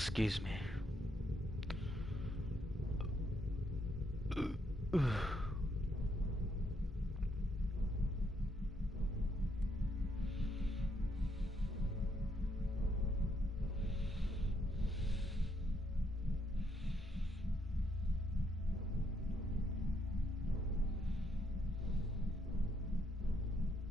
Excuse me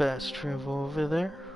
fast travel over there.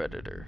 Predator.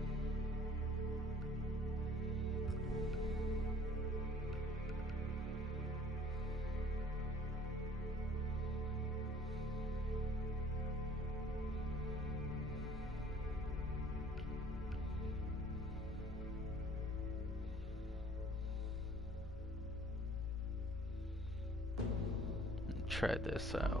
Try this out.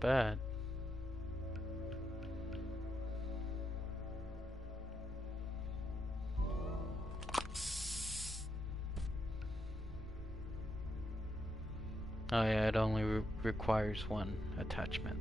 Bad. Oh yeah, it only re requires one attachment.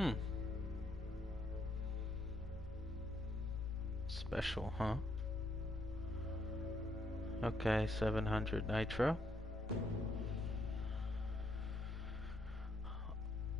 Hmm. Special, huh? Okay, 700 nitro.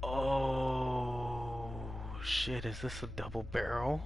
Oh, shit, is this a double barrel?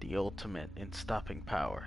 The ultimate in stopping power.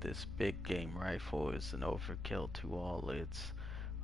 This big game rifle is an overkill to all its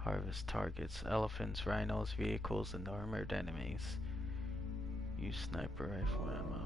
harvest targets, elephants, rhinos, vehicles, and armored enemies. Use sniper rifle ammo.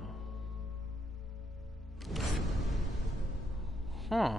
Huh.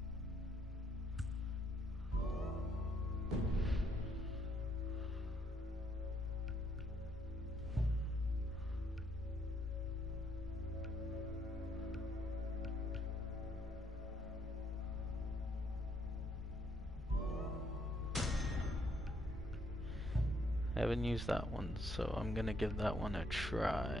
I that one, so I'm gonna give that one a try.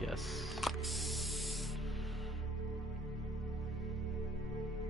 Yes.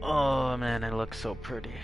Oh man, it looks so pretty.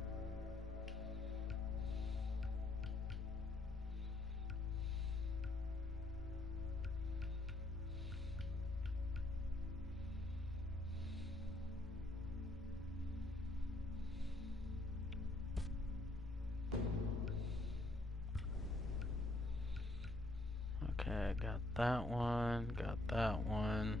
I got that one, got that one.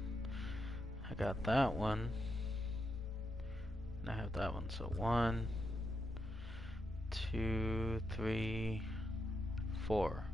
I got that one. And I have that one, so one, two, three, four.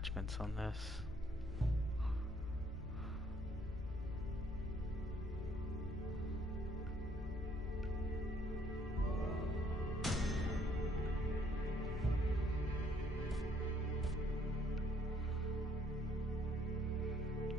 Attachments on this.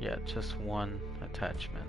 Yeah, just one attachment.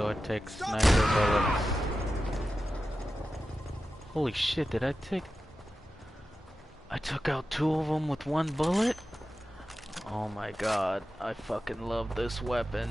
So it takes sniper bullets. Holy shit, did I take... I took out two of them with one bullet? Oh my god, I fucking love this weapon.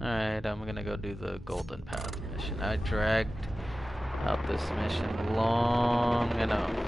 Alright, I'm gonna go do the Golden Path mission. I dragged out this mission long enough.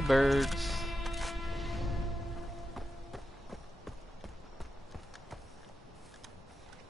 Two birds.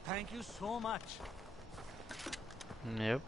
Thank you so much. Yep.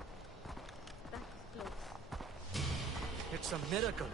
It's a miracle.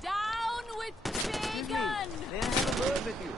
Down with Pagan! May I have a word with you?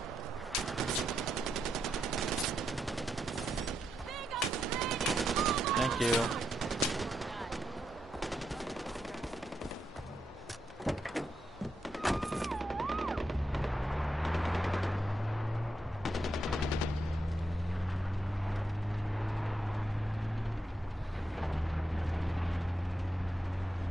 Thank you.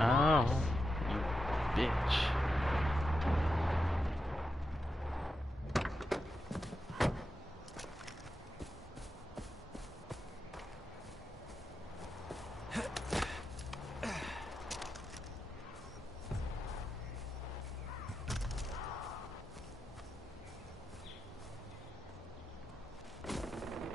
Oh, you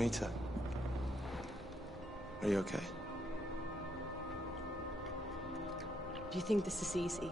Amita. Are you okay? Do you think this is easy?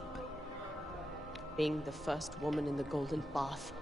Being the first woman in the Golden Path.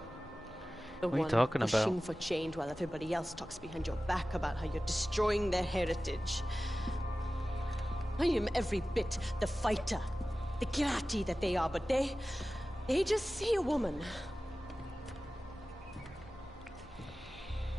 The What are you one talking about? pushing for change while everybody else talks behind your back about how you're destroying their heritage. I am every bit the fighter, the Kyrati that they are, but they. they just see a woman.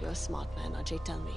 You're a smart man, Ajay. Tell me.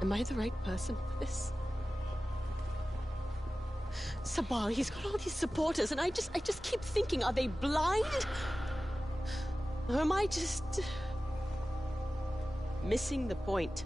Am I the right person for this? Sabal, he's got all these supporters, and I just, I just keep thinking, are they blind? Or am I just missing the point?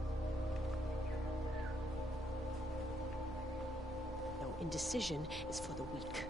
No, indecision is for the weak.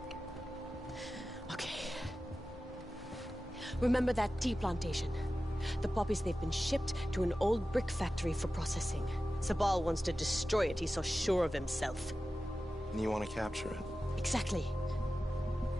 Okay. Remember that tea plantation? The poppies, they've been shipped to an old brick factory for processing. Sabal wants to destroy it, he's so sure of himself. And you want to capture it? Exactly.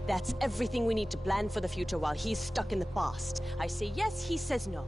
That's everything we need to plan for the future while he's stuck in the past. I say yes, he says no.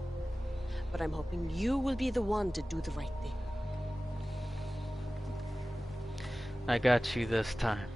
But I'm hoping you will be the one to do the right thing. I got you this time.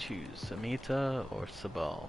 Choose Samita or Sabal.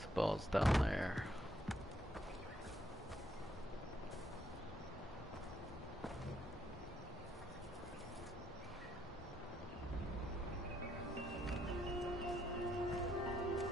Sabal's down there.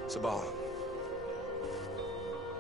Sabal.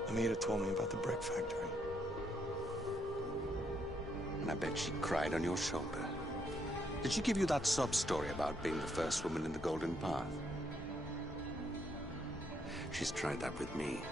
Amita told me about the brick factory. And I bet she cried on your shoulder. Did she give you that sob story about being the first woman in the Golden Path? She's tried that with me.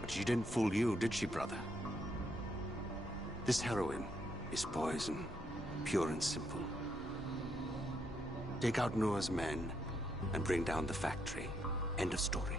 But she didn't fool you, did she, brother? This heroin is poison, pure and simple. Take out Noore's men and bring down the factory. End of story.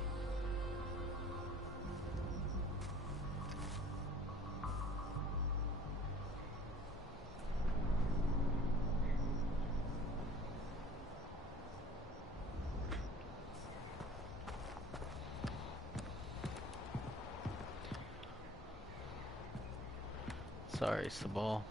Sorry, ball.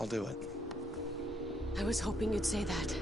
I'll do it. I was hoping you'd say that.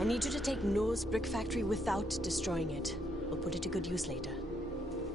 I need you to take Noore's brick factory without destroying it. We'll put it to good use later.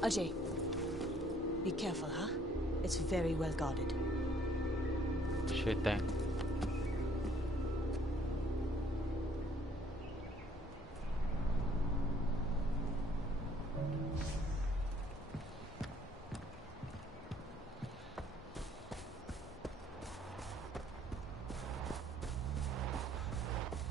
Ajay, be careful, huh? It's very well guarded. Sure thing. Ajay,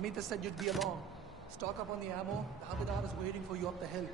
Amita said you'd be along. Stock up on the ammo. The Havildar is waiting for you up the hill.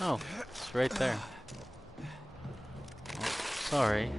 Oh, it's right there. Oh, sorry.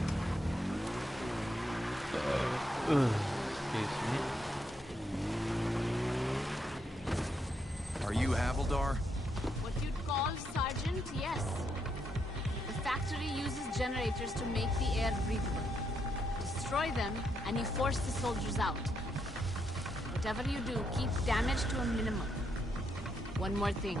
One more thing.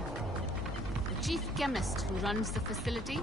The chief chemist who runs the facility,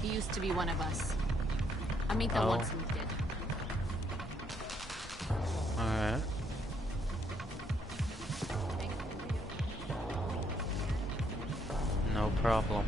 he used to be one of us. Amita Oh. wants him dead. Alright. No problem.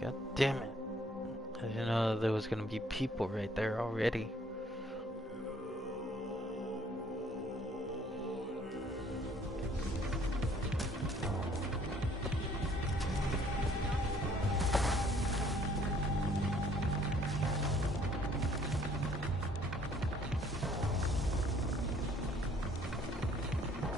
God damn it. I didn't know there was gonna be people right there already.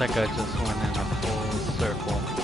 that guy just went in a full circle.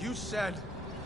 You said...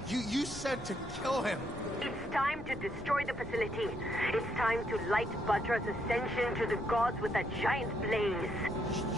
You, you said to kill him. It's time to destroy the facility. It's time to light Butra's ascension to the gods with a giant blaze.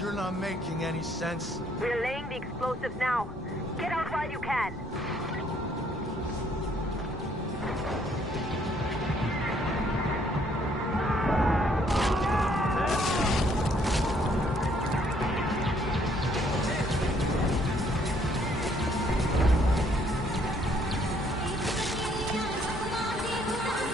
You're not making any sense. We're laying the explosives now. Get out while you can.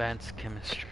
Advanced chemistry.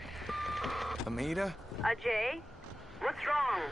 Amita? Ajay, what's wrong?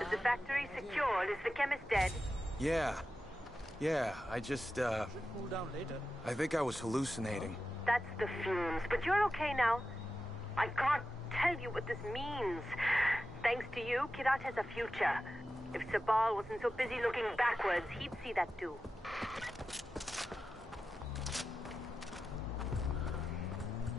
Is the factory secured? Is the chemist dead? Yeah. Yeah, I just, uh... Cool down later. I think I was hallucinating. That's the fumes. But you're okay now. I can't tell you what this means. Thanks to you, Kyrat has a future. If Sabal wasn't so busy looking backwards, he'd see that too.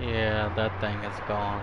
Yeah, that thing is gone.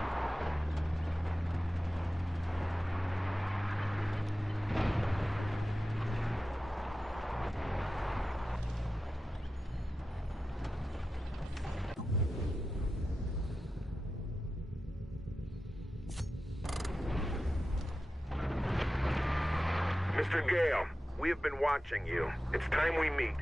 Mr. Ghale, we have been watching you. It's time we meet.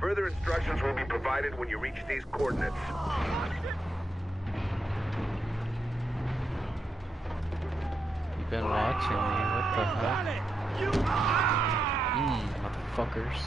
Further instructions will be provided when you reach these coordinates. Been watching me, what the hell? Mmm, motherfuckers.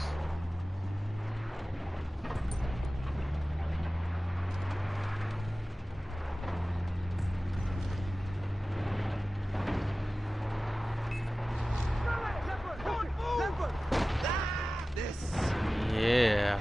Yeah.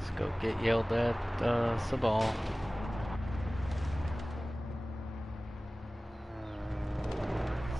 Let's go get yelled at, uh, Sabal.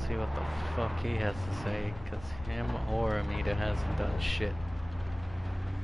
See what the fuck he has to say, cause him or Amita hasn't done shit.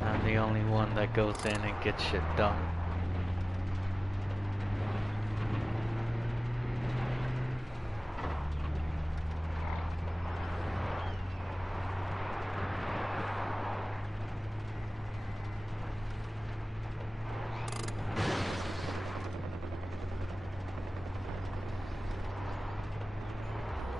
I'm the only one that goes in and gets shit done.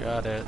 Got it.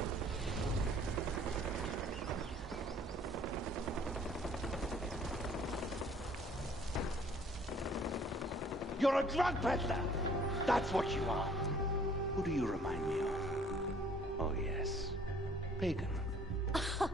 You're a drug peddler. That's what you are. Who do you remind me of? Oh, yes. Pagan.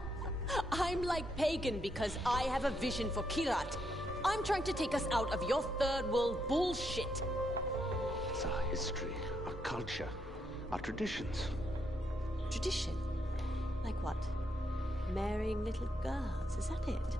I'm like pagan because I have a vision for Kyrat. I'm trying to take us out of your third world bullshit. It's our history, our culture, our traditions. Tradition? Like what? Marrying little girls, is that it?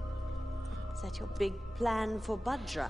Is that your big plan for Bhadra?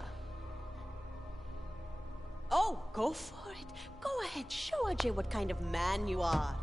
Go for it. Go ahead, show Ajay what kind of man you are.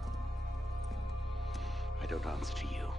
I don't answer to you.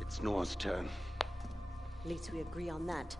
It's Noore's turn. At least we agree on that.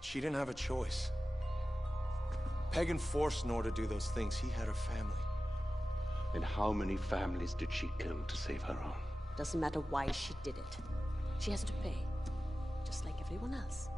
She didn't have a choice. Pagan forced Noore to do those things. He had a family. And how many families did she kill to save her own? Doesn't matter why she did it. She has to pay. Just like everyone else.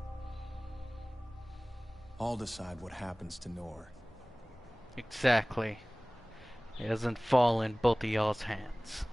I'll decide what happens to Noore. Exactly. It doesn't fall in both of y'all's hands.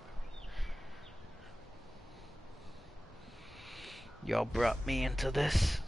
Y'all brought me into this.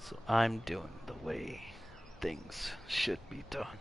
So I'm doing the way things should be done.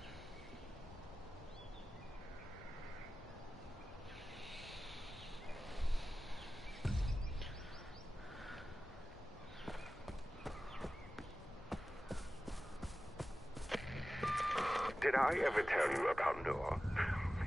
Did I ever tell you about Noore?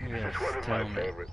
Yes, She's one of tell my me. favorites.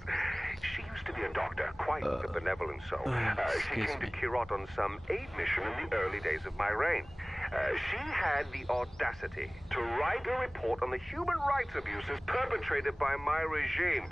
She used to be a doctor, quite a benevolent soul. uh, Uh, she came to me. Kyrat on some aid mission in the early days of my reign. Uh, she had the audacity to write a report on the human rights abuses perpetrated by my regime.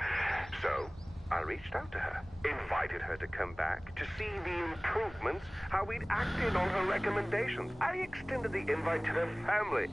So I reached out to her, invited her to come back to see the improvements, how we'd acted on her recommendations. I extended the invite to her family.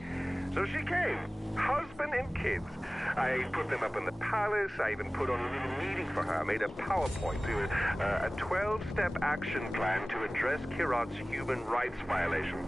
So she came, husband and kids. I put them up in the palace. I even put on a little meeting for her. I made a PowerPoint to uh, a 12-step action plan to address Kyrat's human rights violations.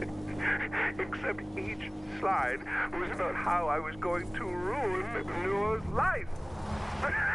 Except each slide was about how I was going to ruin Noore's life.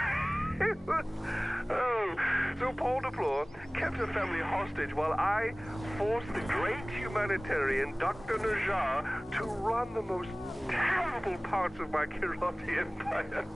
oh, so Paul De Pleur kept her family hostage while I forced the great humanitarian Dr. Najjar to run the most terrible parts of my Kyrati empire.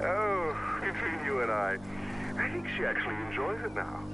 Oh, between you and I, I think she actually enjoys it now.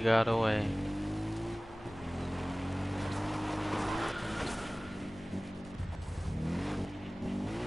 Got away.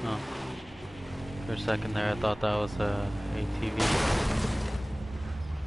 Oh. For a second there I thought that was a ATV.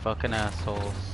Fucking assholes.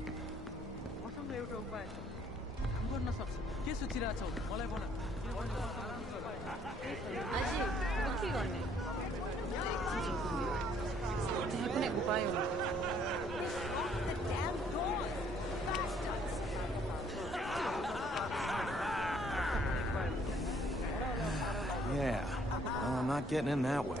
not getting in that way.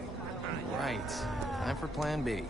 Right. Time for plan B.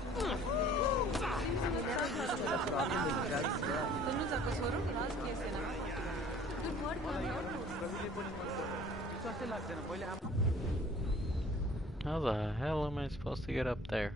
How the hell am I supposed to get up there?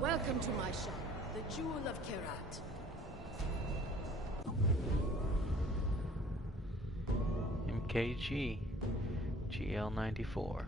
Welcome to my shop the Jewel of Kyrat. MKG GL94.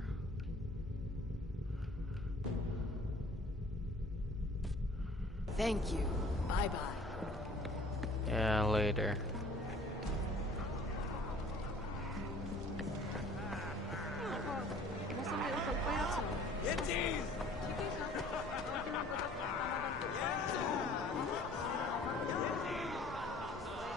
Thank you. Bye bye. Yeah, later.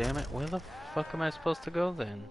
Damn it, where the fuck am I supposed to go then?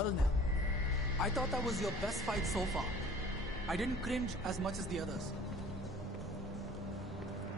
Well now, I thought that was your best fight so far. I didn't cringe as much as the others.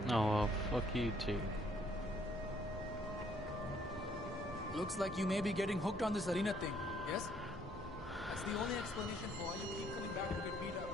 Oh well, fuck you too. Looks like you may be getting hooked on this arena thing, yes? That's the only explanation for why you keep coming back to get beat up.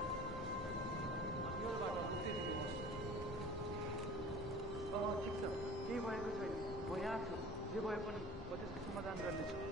ठिक छ केही भएको छैन म यहाँ छु जे भए पनि म त्यसको समाधान गर्नेछु यो एकदम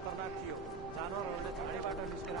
खतरनाक थियो जानवरहरूले झाडीबाट निस्केर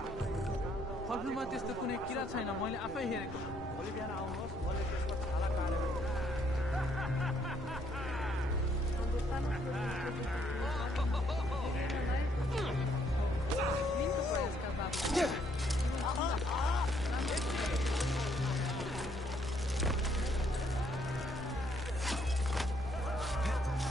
फलफुलमा त्यस्तो कुनै किरा छैन मैले आफै हेरेको भोलि बिहान आउनुहोस् मैले त्यसको छाला काटेर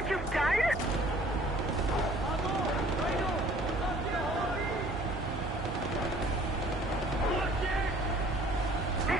This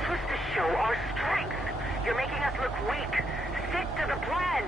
was to show our strength. You're making us look weak. Stick to the plan.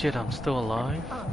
Shit, I'm still alive?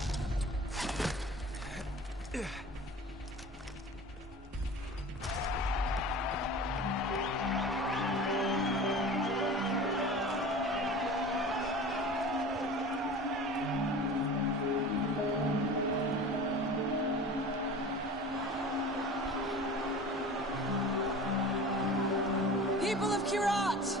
Kyrat!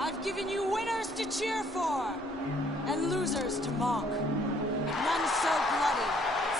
I've given you winners to cheer for, and losers to mock. None so bloody,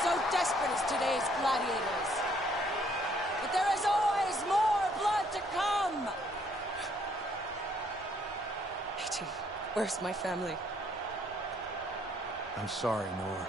so desperate as today's gladiators. But there is always more blood to come! Aiden, where's my family? I'm sorry, Noore.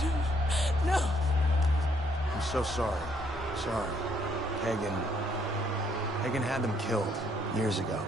No, no! I'm so sorry. Sorry. Pagan. Pagan had them killed years ago.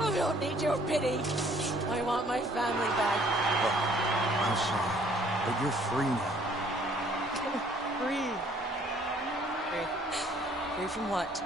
I don't need your pity. I want my family back. I'm sorry, but you're free now. Free. Free. Free from what?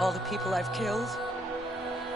All the people I've killed?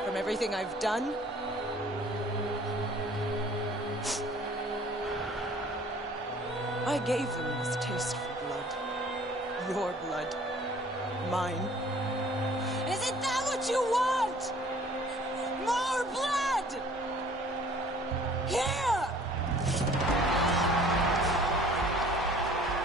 From everything I've done? I gave them this taste for blood. Your blood. Mine. Isn't that what you want? More blood! Here!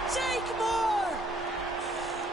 Take more!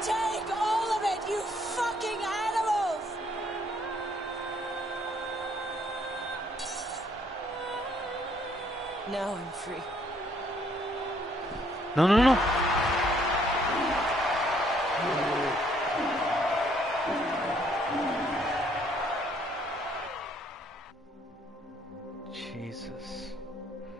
Take all of it, you fucking animals! Now I'm free. No, no, no.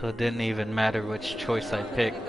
So it didn't even matter which choice I picked.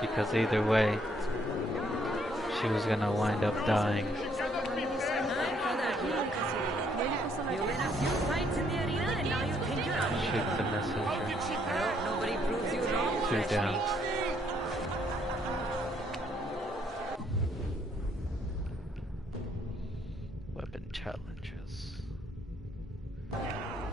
Because either way, she was gonna wind up dying.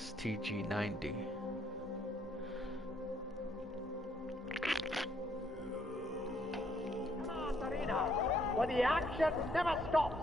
STG90. For the action never stops,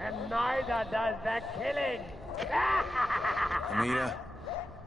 and neither does the killing. Amita,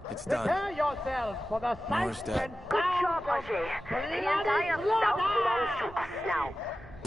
it's done. Prepare yourselves for the sight and Good job, Ajay. The entire South belongs to us now.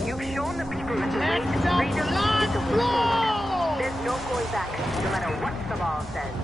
You've shown the people that they Let the freedom blood flow! There's no going back, no matter what the law says.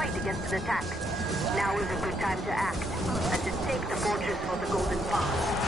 Fight against an attack. Now is a good time to act and to take the fortress for the Golden Path.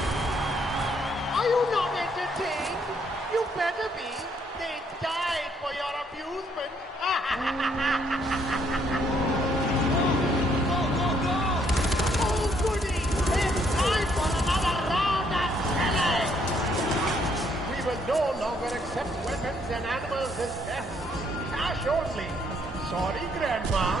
Sorry, Grandma.